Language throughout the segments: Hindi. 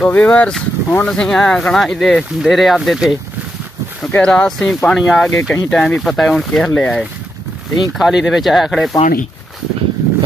तो ਵੀਵਰਸ ਹੁਣ ਅਸੀਂ ਆਇਆ ਖਣਾ ਇਹਦੇ ਦੇਰੇ ਆਦੇ ਤੇ। ਕਿਉਂਕਿ ਰਾਤ ਸੀ, ਪਾਣੀ ਆ ਗਏ ਕਹੀਂ ਟਾਈਮ ਵੀ ਪਤਾ ਹੈ ਹੁਣ ਕਿਹਰ ਲੈ ਆਏ। ਤੀ ਖਾਲੀ ਦੇ ਵਿੱਚ ਆਇਆ ਖੜੇ ਪਾਣੀ।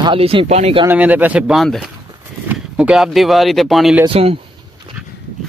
ਖਾਲੀ ਸੀ, ਪਾਣੀ ਕਰਨ ਵੇਂਦੇ ਪੈਸੇ ਬੰਦ। ਕਿਉਂਕਿ ਆਪਦੀ ਵਾਰੀ ਤੇ ਪਾਣੀ ਲੈਸੂ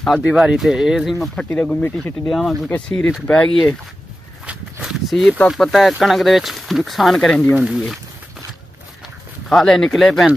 ਆਪਦੀ ਵਾਰੀ ਤੇ ਇਹ ਸੀ, ਮੈਂ ਫੱਟੀ ਦੇ ਮਿੱਟੀ ਛਿੱਟੀ ਦਿਆਵਾਂ ਕਿਉਂਕਿ ਸੀਰ ਇਥ ਪੈ ਗਈ ਏ। ਸੀਰ ਤਾਂ ਪਤਾ ਹੈ, ਕਣਕ ਦੇ ਵਿੱਚ ਨੁਕਸਾਨ ਕਰਨ ਦੀ ਹੁੰਦੀ ਏ। ਖਾਲੇ ਨਿਕਲੇ ਪੈਨ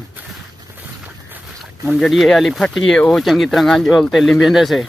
हम जड़िए वाली फटी है वो चंगी तरह गांजोलते लिंबेंदे से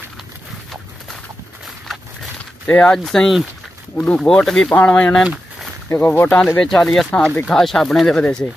ते अज सही उडू वोट भी पा वञणा आहिनि जेको वोटां जे विच हली से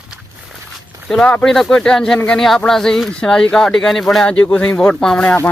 चलो अपनी तो कोई टेंशन करनी अपना सही शनाजी कार्ड ही कहनी पड़े जो वोट पाने आप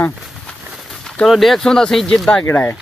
चलो देख सुन सही जिदा किड़ा है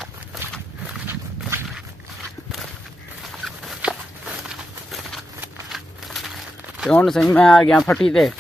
हूँ सही मैं आ गया फटी ते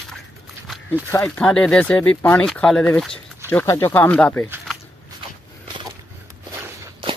इखा इखा दे दे से भी पानी खाले दे विच चोखा चोखा आमदा पे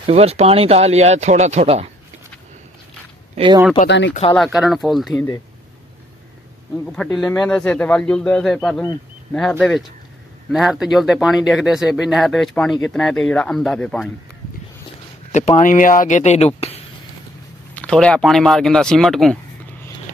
विवर्स पानी ता लिया है थोड़ा थोड़ा ये हूँ पता नहीं खाला करन फुल थी दे उनको फटी लिमें दे से ते वल जुलदे से पर तू नहर दे विच ਨਹਿਰ ਤੇ ਜੁਲਦੇ ਪਾਣੀ ਦੇਖਦੇ ਸੇ ਵੀ ਨਹਿਰ ਦੇ ਵਿੱਚ ਪਾਣੀ ਕਿਤਨਾ ਹੈ ਤੇ ਜਿਹੜਾ ਆਉਂਦਾ ਪਿਆ ਪਾਣੀ ਤੇ ਪਾਣੀ ਵੀ ਆ ਗਏ ਤੇ ਥੋੜਾ ਪਾਣੀ ਮਾਰ ਗਿੰਦਾ ਸੀਮਟ ਕੋ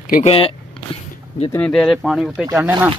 ਕਿਉਂਕਿ ਜਿਤਨੀ ਦੇਰ ਪਾਣੀ ਉੱਤੇ ਚੜਨੇ ਨਾ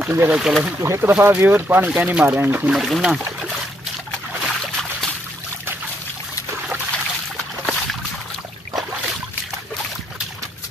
इसी जगह चलो। तो एक दफ़ा व्यूर पानी क्या नहीं मारे इसी मतलब ना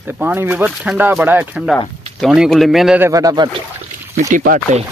तो पानी भी बहुत ठंडा, बड़ा है ठंडा। तो उन्हीं को लिमे देते फटाफट, मिट्टी पाटे।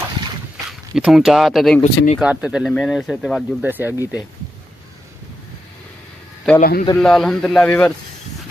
इतू चाहते थे कुछ नहीं काटते थे लिमे से तो बाद जुड़ते से अगी थे तो अलहमदुल्ला अलहमदुल्ला विवर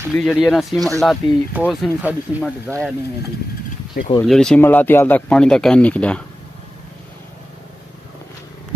जड़ी है ना सीमट लाती और सही सारी सीमट जाया नहीं है देखो जड़ी सिमर लाती हाल तक पानी तक कैन निकलिया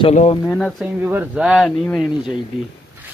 चलो मेहनत से व्यूवर जाया नहीं होनी चाहिए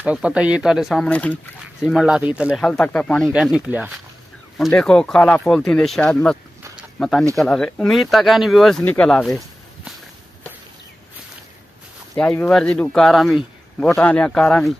तो पता ही तेरे सामने सी सीमर लाती तले हल तक तक पानी कैन निकलिया हूँ देखो खाला फूल थी शायद मत मता निकल आवे उम्मीद तक है नहीं व्यूवर्स निकल आवे त्याई व्यूवर जी कारा भी वोटा लिया कारा भी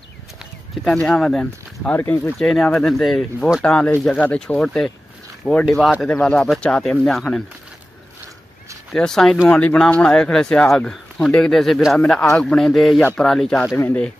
दिया आवेदन हर कहीं कोई चेन आवेदन ते वोटा ले जगह ते छोड़ते वोट डिवा ते वाला बच्चा ते हमने आखने ते असा ही डूआं बना बनाए खड़े से आग। हूँ देखते से फिर मेरा आग बने दे या पराली चाहते में दे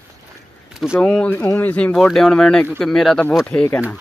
क्योंकि ऊँ भी सी वोट देने मैंने क्योंकि मेरा तो वोट ठीक है ना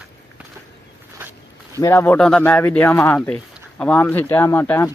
मेरा वोट आता मैं भी दिया वहाँ पे अवाम से टाइम आ टाइम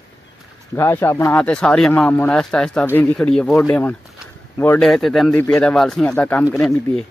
घाह शाह बना ते सारी अवाम हूँ आहिस्ता आहिस्ता वेंदी खड़ी है वोट देवन वोट दे ते तंदी पिए ते वाल सी अपना कम करें पिए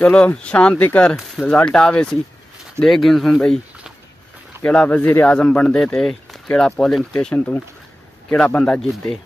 चलो शाम तकर रिज़ल्ट आवे सी देख गिनसूं बई केड़ा वज़ीर आज़म बनदे ते केड़ा पोलिंग स्टेशन तू केड़ा बंदा जितदे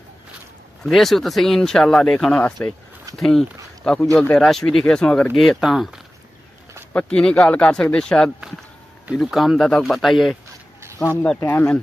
वेसू तो सही इंशाल्लाह देखने वास्ते उत्थें ताकू जोलते रश भी दिखे सो अगर गे तां पक्की नहीं गल कर सकते शायद इदू काम दा तक पता ही है काम दा टाइम है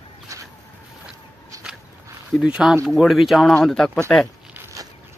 इदू शाम को गुड़ भी चावना होंदे तक पता है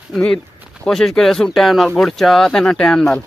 उम्मीद कोशिश करे सू टाइम नाल गुड़ चाह ते ना टाइम नाल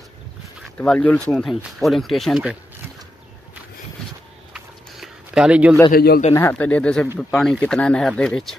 ते वल जुलसूं थई पोलिंग स्टेशन पे प्याली जुलते से जुलते नहर ते देते से पानी कितना नहर दे विच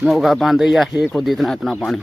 मौका बंद या हे खुद इतना इतना पानी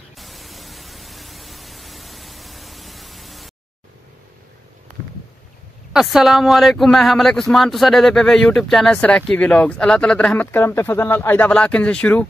अस्सलाम वालेकुम मैं हमले उस्मान तुसा दे पे YouTube channel Saraiki vlogs Allah ताला दी रहमत करम ते फजल नाल अज दा व्लॉग से शुरू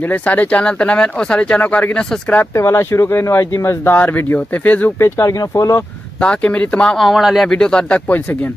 ਜਿਹੜੇ ਸਾਰੇ ਚੈਨਲ ਤੇ ਨਵੇਂ ਉਹ ਸਾਰੇ ਚੈਨਲ ਕਰ ਗਿਨੇ ਸਬਸਕ੍ਰਾਈਬ ਤੇ ਵਾਲਾ ਸ਼ੁਰੂ ਕਰੇ ਨੂੰ ਅੱਜ ਦੀ ਮਜ਼ੇਦਾਰ ਵੀਡੀਓ ਤੇ ਫੇਸਬੁੱਕ ਪੇਜ ਕਰ ਗਿਨੇ ਫੋਲੋ ਤਾਂ ਕਿ ਮੇਰੀ तमाम ਆਉਣ ਵਾਲੀਆਂ ਵੀਡੀਓ ਤੁਹਾਡੇ ਤੱਕ ਪਹੁੰਚ ਸਕਣ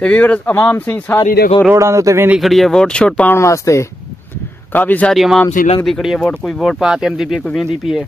ਤੇ ਵੀਵਰ ਆਵਾਮ ਸੀ ਸਾਰੀ ਦੇਖੋ ਰੋਡਾਂ ਦੇ ਉੱਤੇ ਵੇਂਦੀ ਖੜੀ ਹੈ ਵੋਟ ਛੋਟ ਪਾਉਣ ਵਾਸਤੇ। ਕਾਫੀ ਸਾਰੀ ਆਵਾਮ ਸੀ ਲੰਘਦੀ ਖੜੀ ਹੈ, ਵੋਟ ਕੋਈ ਵੋਟ ਪਾ ਤੇ ਆਂਦੀ ਪਈ ਕੋਈ ਵੇਂਦੀ ਪਈ ਹੈ।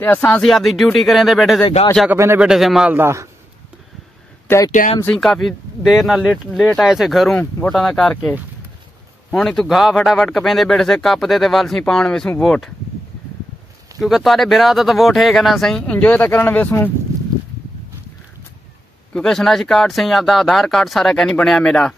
ਤੇ ਅਸਾਂ ਸੀ ਆਪਦੀ ਡਿਊਟੀ ਕਰਦੇ ਬੈਠੇ ਸੇ ਗਾਹ ਸ਼ੱਕ ਪੈਂਦੇ ਬੈਠੇ ਸੇ ਮਾਲ ਦਾ। ਤੇ ਟਾਈਮ ਸੀ ਕਾਫੀ ਦੇਰ ਨਾਲ ਲੇਟ ਲੇਟ ਆਏ ਸੇ ਘਰੋਂ ਵੋਟਾਂ ਦਾ ਕਰਕੇ। ਹੁਣ ਤੂੰ ਘਾਹ ਫਟਾਫਟ ਕਪੈਂਦੇ ਬੈਠੇ ਸੇ, ਕੱਪ ਦੇ ਤੇ ਵੱਲ ਸੀ ਪਾਉਣ ਵੇਸੂ ਵੋਟ। ਕਿਉਂਕਿ ਤੁਹਾਡੇ ਬਿਰਾ ਦਾ ਤਾਂ ਵੋਟ ਹੈ ਨਾ ਸਹੀ ਇੰਜੋਏ ਤਾਂ ਕਰਨ ਵੇਸੂ। ਕਿਉਂਕਿ ਸ਼ਨਾਸ਼ੀ ਕਾਰਡ ਸਹੀ ਆਪਦਾ ਆਧਾਰ ਕਾਰਡ ਸਾਰਾ ਕਹਿ ਨਹੀਂ ਬਣਿਆ ਮੇਰਾ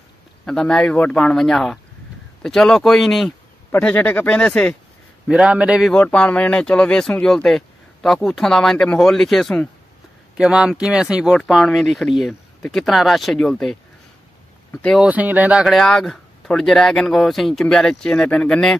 ਤਾਂ ਮੈਂ ਵੀ ਵੋਟ ਪਾਉਣ ਵਈਆ ਹਾਂ ਤੇ ਚਲੋ ਕੋਈ ਨਹੀਂ ਪੱਠੇ ਛੱਟੇ ਕਪੈਂਦੇ ਸੇ ਮੇਰਾ ਮੇਰੇ ਵੀ ਵੋਟ ਪਾਉਣ ਵਜਣੇ ਚਲੋ ਵੇਸੂ ਜੋਲਤੇ ਤਾਂ ਕੋ ਉਥੋਂ ਦਾ ਮੈਂ ਤੇ ਮਾਹੌਲ ਲਿਖੇ ਸੂ ਕਿ ਆਵਾਮ ਕਿਵੇਂ ਸਹੀ ਵੋਟ ਪਾਉਣ ਵੇਂਦੀ ਖੜੀ ਏ ਤੇ ਕਿਤਨਾ ਰਸ਼ ਜੋਲਤੇ ਤੇ ਉਹ ਸਹੀ ਰਹਿੰਦਾ ਖੜੇ ਆਗ थोड़ी जे रह गन को सही चुंबियाले चेंदे पेन गन्ने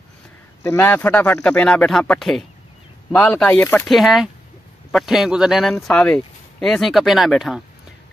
तो मैं फटाफट कपेना बैठा पट्ठे माल का ये पट्ठे हैं पट्ठे गुजरे न सावे ये सही कपेना बैठा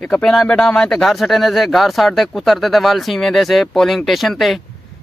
ये कपेना बैठा वहीं ते घर सटेंदे से घर साटते कुतरते ते वाल सी वेंदे से पोलिंग स्टेशन ते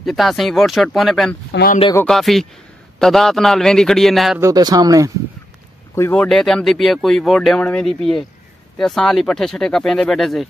जितना सही वोट शोट पोने पेन तमाम देखो काफी ਤਦਾਤ ਨਾਲ ਵੇਂਦੀ ਖੜੀ ਹੈ ਨਹਿਰ ਦੇ ਉੱਤੇ ਸਾਹਮਣੇ ਕੋਈ ਵੋਟ ਦੇ ਤੇ ਆਉਂਦੀ ਪਈ ਹੈ ਕੋਈ ਵੋਟ ਦੇਵਣ ਵੇਂਦੀ ਪਈ ਹੈ ਤੇ ਅਸਾਂ ਵਾਲੀ ਪੱਠੇ ਛੱਟੇ ਕਪੇਂਦੇ ਬੈਠੇ ਸੀ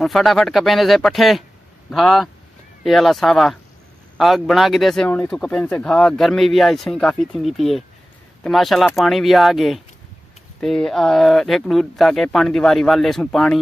ਹੁਣ ਫਟਾਫਟ ਕਪੇਂਦੇ ਸੇ ਪੱਠੇ ਘਾ ਇਹ ਵਾਲਾ ਸਾਵਾ आग बना के देसे हूँ इतों कपेन से घा गर्मी भी आई सही काफ़ी थी पी तो माशाल्लाह पानी भी आ गए तो एक दूर तक पानी की वारी वाले सू पानी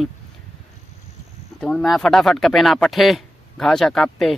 तो हूँ मैं फटाफट कपेना पट्ठे घाह शाह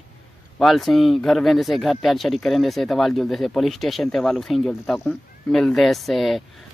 वाल सी घर वेंदे से घर तैयारी शरी करेंदे से तो वाल जुलदे से पुलिस स्टेशन ते वाल उसे जुलदे तक मिलदे से।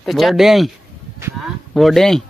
ते वोडे आई वोडे आई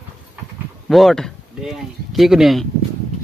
वोट दे? आई हाँ? की को दे? आई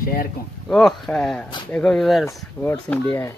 शहर को। ओह देखो व्यूअर्स वोट सी दिया है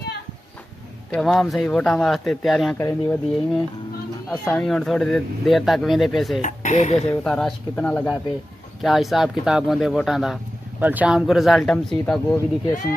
तमाम सही वोटा वास्ते तैयारियाँ करेंदी वदी आई में। असा भी हुन थोड़ी देर तक वेंदे पैसे दे दे से उता रश कितना लगा पे। क्या हिसाब किताब होंदे वोटा दा? कल शाम को रिज़ल्ट हम सीता को भी दिखे सू।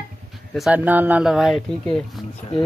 ते सारे नाल नाल रवाए ठीक है? अच्छा। ये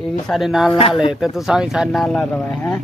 ये भी सारे नाल नाल है तो तू सारे सारे नाल नाल रवाए हैं?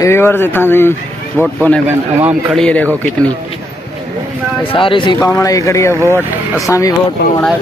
व्यूअर्स इतना नहीं वोट पोने बन आवाम खड़ी है देखो कितनी। सारी सी पावण की खड़ी है वोट असा भी वोट पावण है।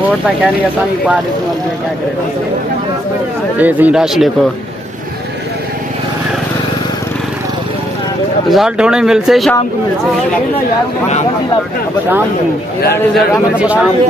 वोट तो कह नहीं असा भी पा रहे तो क्या करे? ये सी रश देखो। रिज़ल्ट होने मिलते शाम को मिलसे शाम को रिज़ल्ट शाम को।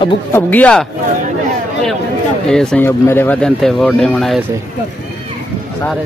अब अब गया? ये सही, अब मेरे वतन थे वोट डे मनाए से। सारे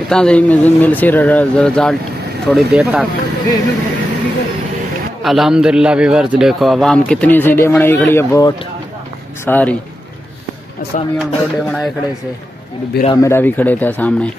इतना से मिल सी रिज़ल्ट थोड़ी देर तक। अल्हम्दुलिल्लाह व्यूअर्स देखो, आवाम कितनी सी डे मनाई खड़ी है, वोट। सारी असामी और बोर्डे बनाए खड़े से भिरा मेरा भी खड़े थे सामने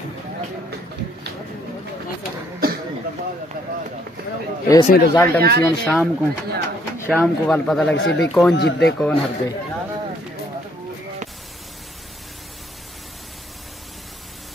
ऐसे रिज़ल्ट हम सी शाम को शाम को वाल पता लग सी भाई कौन जीत कौन हर दे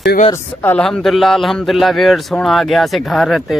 अल्हम्दुलिल्लाह अल्हम्दुलिल्लाह व्यूअर्स हूँ आ गया से घर रहते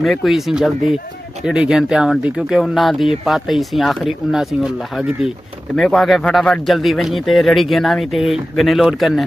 मैं कोई सी जल्दी टेढ़ी गेंद आवन थी क्योंकि उन्ना दी पाते ही सी आखिरी उन्ना सी उन लहग दी ते मेरे को आगे फटाफट जल्दी वही ते रेडी गेंदा भी ते गने लोड करने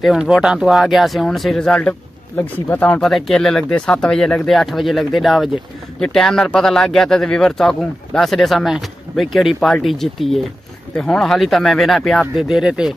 ते हूँ वोटां तो आ गया से हूँ से रिजल्ट लग सी पता हूँ पता केले लगते सत्त बजे लगते अठ बजे लगते डा बजे जे टाइम नाल पता लग गया तो विवर चाकू दस दे समय ਬਈ ਕਿਹੜੀ ਪਾਰਟੀ ਜਿੱਤੀ ਏ ਤੇ ਹੁਣ ਹਾਲੀ ਤਾਂ ਮੈਂ ਵੇਨਾ ਪਿਆਪ ਦੇ ਦੇਰੇ ਤੇ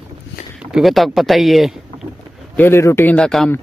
ਕਿਉਂਕਿ ਤੱਕ ਪਤਾ ਹੀ ਏ ਡੇਲੀ ਰੂਟੀਨ ਦਾ ਕੰਮ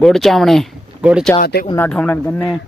ਗੁੜ ਚਾਵਣੇ ਗੁੜ ਚਾਹ ਤੇ ਉਹਨਾਂ ਢਾਉਣੇ ਗੰਨੇ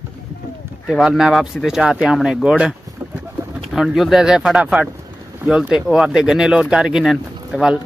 ਤੇ ਵੱਲ ਮੈਂ ਵਾਪਸੀ ਤੇ ਚਾਹ ਤੇ ਆਵਣੇ ਗੁੜ ਹੁਣ ਜੁਲਦੇ ਸੇ ਫਟਾਫਟ ਜੁਲਤੇ ਉਹ ਆਪਦੇ ਗੰਨੇ ਲੋਡ ਕਰ ਗਿਨਨ ਤੇ ਵੱਲ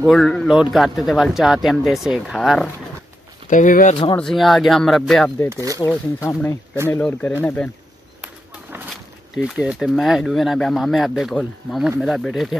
ਗੁੜ ਲੋਡ ਕਰਤੇ ਤੇ ਵੱਲ ਚਾਹ ਤੇ ਆਂਦੇ ਸੇ ਘਰ ਤੇ ਵੀਵਰ ਹੁਣ ਸੀ ਆ ਗਿਆ ਮਰੱਬੇ ਆਪਦੇ ਤੇ ਉਹ ਸੀ ਸਾਹਮਣੇ ਗੰਨੇ ਲੋਡ ਕਰੇ ਨੇ ਪੈਨ ठीक है तो मैं डूबे ना पिया मामे आपदे कोल मामू मेरा बैठे थे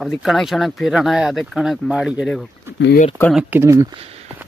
अब कणक शणक फिरन आया ते कणक माड़ी है देखो यार कणक कितनी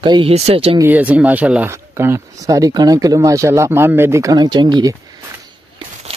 कई हिस्से चंगी है सी माशाल्लाह कणक, सारी कणक लो माशाल्लाह मामे दी कनक चंगी है।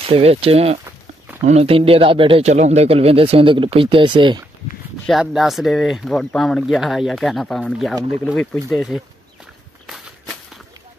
ते विच हुन तिंडे दा बैठे, चलो उंदे कोल वेंदे से, उंदे कोल पुछदे से। शायद दस देवे वोट पावन गया है या कहना पावन गया, उंदे कोल भी पुछदे से।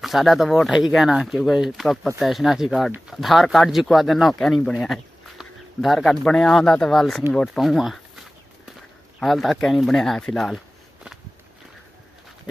साडा तो वोट है ही कहना, क्योंकि तो पता है शनासी कार्ड, आधार कार्ड जिको आदे कह नहीं बनया है। आधार कार्ड बनया हों तो वाल सिंह वोट पाऊँगा हाल तक कह नहीं बनया है फ़िलहाल।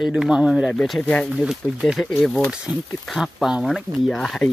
ये डूमा मेरा बैठे थे इन्हें तो पूछते थे ये वोट सिंह कितना पावन गया है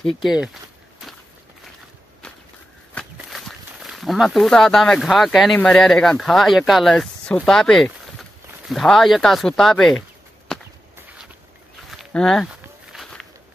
ठीक है मम्मा तू तो आता मैं घा कह नहीं मरिया रहेगा घा यका सुता पे घा यका सुता पे हैं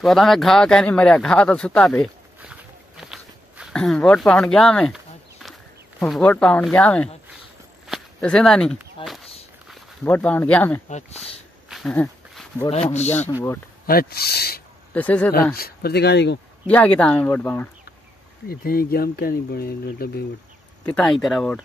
तो पता मैं घा कह नहीं मरिया घा तो सुता पे वोट पाउन गया मैं वोट पाउन गया मैं तो सेंदा नहीं वोट पाउन गया मैं। हैं, वोट पाउन गया मैं वोट। अच्छा। तो से से था। प्रतिकारी को? गया किता मैं वोट पाउन इतने एग्ज़ाम क्या नहीं बने डब्बे वोट। किता आई तेरा वोट?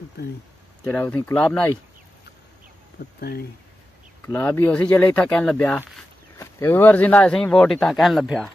पता नहीं। तेरा उसी गुलाब ना आई पता नहीं। गुलाब ही उसी चले था कहन लभ्या। ते वर ज़िंदा ऐसे ही वोट इता कहन लभ्या।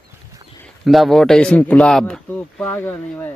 इंदा वोट है इसी गुलाब। तो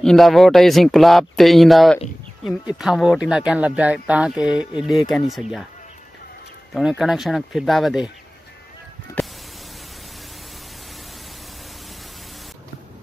इंदा वोट है इसी गुलाब ते इंदा इतना वोट इंदा कह लब्या कि एह् दे कैं निं सकेआ। ते उ'नें कनक शनक फिरदा वदे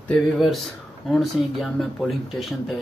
ते व्यूवर्स हून असें गया मैं पोलिंग स्टेशन ते,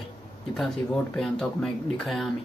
जित्थां असें वोट पेन तक मैं दिखाया मी।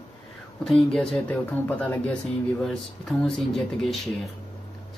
उत्थें गए से ते उत्थों पता लग्गेआ असें व्यूवर्स इत्थों असें जित गए शेर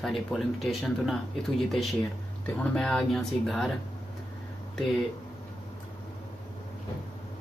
साढ़े पोलिंग स्टेशन तो ना, इत्थों जित्ते शेर ते हून मैं आ गया सी घर। ते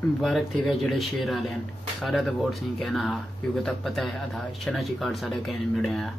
मुबारक थी जो शेर आए हैं। सारा तो वोट सही कहना हा, क्योंकि तक पता है अधा शना शिकार सारा कहने मिले हैं।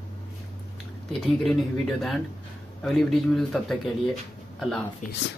तो इतनी करें वीडियो दैन। अगली वीडियो में तब तक के लिए अल्लाह हाफिज़।